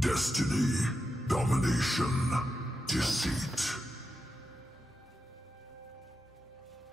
Destiny, domination, deceit.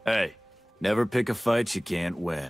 Hey, never pick a fight you can't win.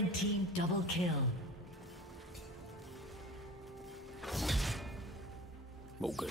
Red team double kill. Okay.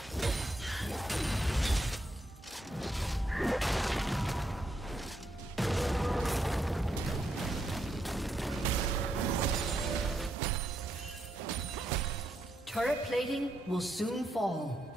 Turret plating will soon fall.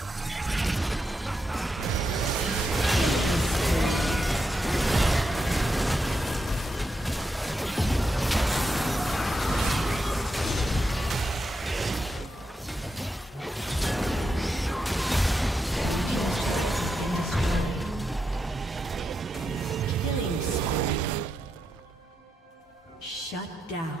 Down.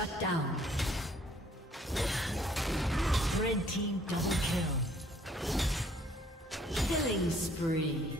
Shut down. Red team double kill. Killing spree.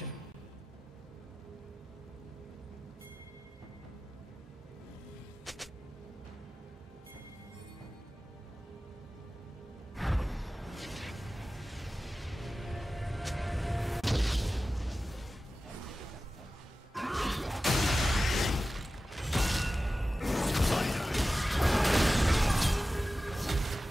Baron